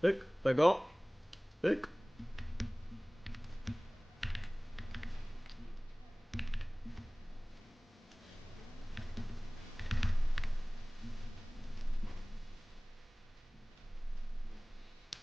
Pyk, tego. Pyk.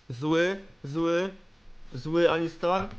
Zły, zły, zły Anistar.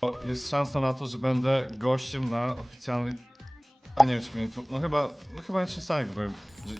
O, Jest szansa na to, że będę gościem na oficjalnej... A nie wiem, czy mnie. No chyba, no chyba jeszcze tak, bo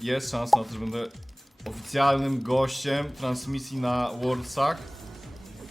jest szansa na to, że będę oficjalnym gościem transmisji na Worldsach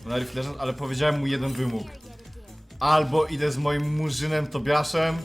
na of Legends, ale powiedziałem mu jeden wymóg. Albo idę z moim murzynem Tobiaszem,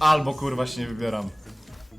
albo kurwa się nie wybieram.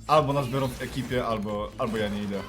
Albo nas biorą w ekipie, albo, albo ja nie idę.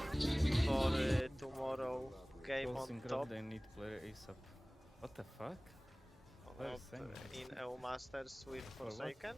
for uh, tomorrow game on top they need player ASAP. What the fuck? Of, in EU Masters with? Forsaken.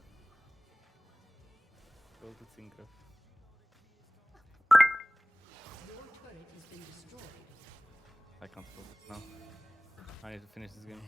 Go to Syncro. Now. I need to finish this game.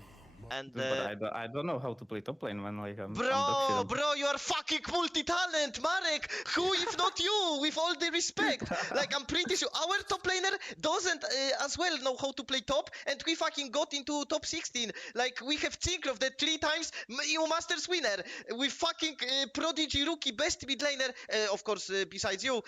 And Dude, but uh, I, don't, I don't know how to play top lane when like I'm, I'm Bro, bro, you are fucking multi-talent, Marek! Who if not you, with all the respect? Like, I'm pretty sure our top laner doesn't uh, as well know how to play top, and we fucking got into top 16. Like, we have Tinkrov, that three times M- EU Masters winner, with fucking uh, Prodigy rookie, best mid laner, uh, of course, uh, besides you, uh,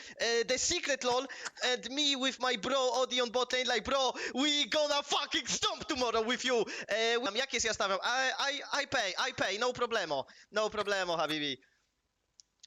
the secret lol, and me with my bro Odeon bot lane, like, bro, we gonna fucking stomp tomorrow with you. Uh, jakie ja stawiam? I, I, I pay, I pay, no problemo. No problemo, Habibi.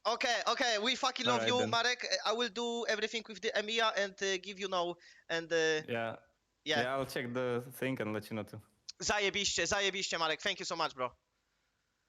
Okay, okay, we fucking love Alright you, then. Marek. I will do everything with the EMEA and uh, give you know. And uh, Yeah. yeah, yeah. I'll check the thing and let you know too. zajebiście, zajebiście, Marek. Thank you so much, bro.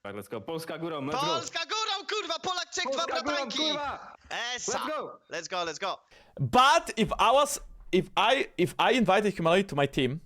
Alright, let's go. Polska górą, let's go! Polska górą, kurwa, Polak, Czech, dwa Polska górą, bratanki. kurwa! Esa. Let's go! Let's go, let's go. But if I was, if I, if I invited Humanoid to my team,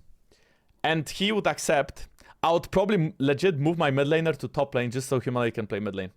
and he would accept, I would probably legit move my mid laner to top lane just so Humanoid can play mid lane.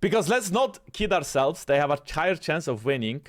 Because let's not kid ourselves, they have a higher chance of winning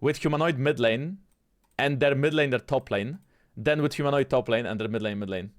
with Humanoid mid lane and their mid lane their top lane than with Humanoid top lane and their mid lane mid lane.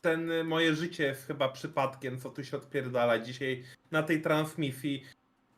ten y, moje życie jest chyba przypadkiem, co tu się odpierdala dzisiaj na tej transmisji.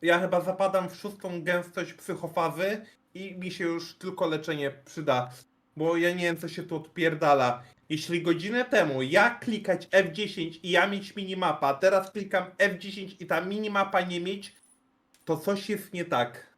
Ja chyba zapadam w szóstą gęstość psychofazy i mi się już tylko leczenie przyda, bo ja nie wiem co się tu odpierdala. Jeśli godzinę temu ja klikać F10 i ja mieć minimapa, a teraz klikam F10 i ta minimapa nie mieć, to coś jest nie tak.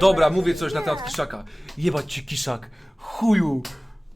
Dobra, mówię coś na temat Kiszaka. Jebać cię Kiszak. Chuju.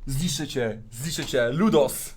Zniszczę cię, zniszczę cię. Ludos.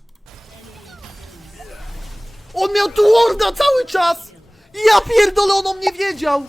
On miał tu Warda cały czas! Ja pierdolę, on o mnie wiedział!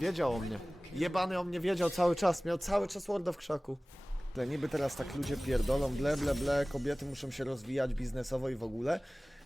Wiedział o mnie. Jebany o mnie wiedział cały czas, miał cały czas Warda w krzaku. Tle, niby teraz tak ludzie pierdolą, ble, ble, ble, kobiety muszą się rozwijać biznesowo i w ogóle.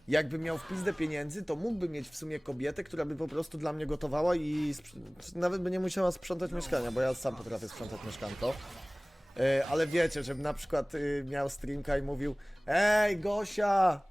Jakbym miał w pizdę pieniędzy, to mógłbym mieć w sumie kobietę, która by po prostu dla mnie gotowała i nawet by nie musiała sprzątać mieszkania, bo ja sam potrafię sprzątać mieszkanko. E, ale wiecie, żebym na przykład y, miał streamka i mówił Ej, Gosia!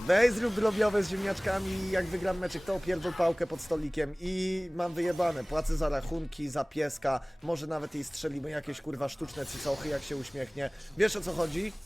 Weź zrób drobiowe z ziemniaczkami jak wygram meczek, to opierdol pałkę pod stolikiem i mam wyjebane. Płacę za rachunki, za pieska, może nawet jej strzelimy jakieś kurwa sztuczne cycochy, jak się uśmiechnie. Wiesz o co chodzi?